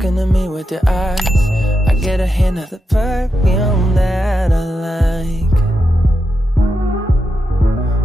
Talking to me with your eyes. I get a hint of the perfume that I like.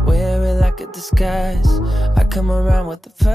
Wear it like a disguise. I come around with the perfect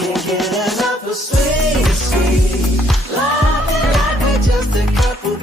can't get enough of sweet, sweet like we're just a couple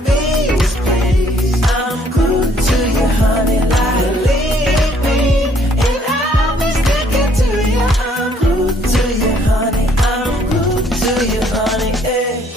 I'm glued to you, honey, like believe me And I'll be sticking to you I'm glued to you, honey I'm glued to you, honey.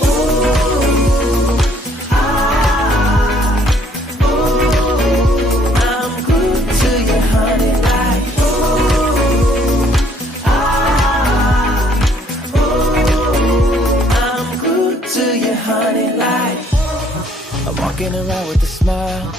Like. I'm walking around with a smile.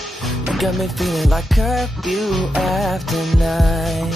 You got me feeling like curfew after nine.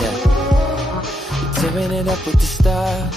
Yeah. You're tearing it up with the style.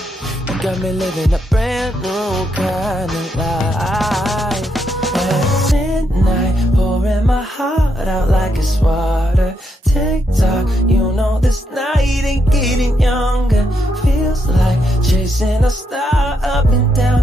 You got me living a brand new kind of life. At midnight, pouring my heart out like it's water. Tick tock, you know this night ain't getting younger. Feels like chasing a star up and down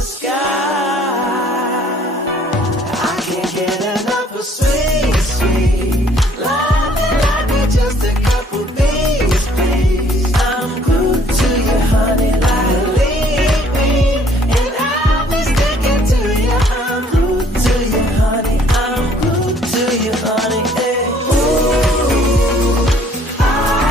the sky. I can't get enough of sweet,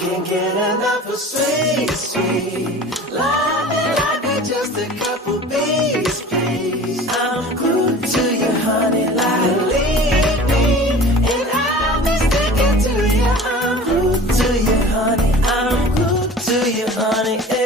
can't get enough of sweet, sweet. Loving like we're just a couple bees, please. I'm glued to you, honey, like believe me. And I'll be sticking to you. I'm glued to you, honey. I'm glued to you, honey. Eh.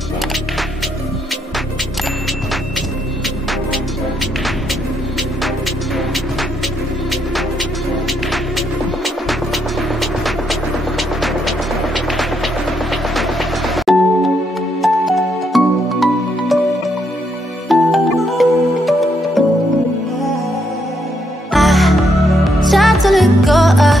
Go of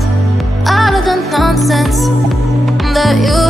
all of the nonsense that you,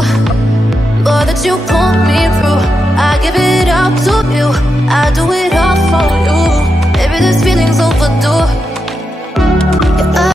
boy, that you put me through. I give it up to you. I do it all for you. Maybe this feeling's overdue.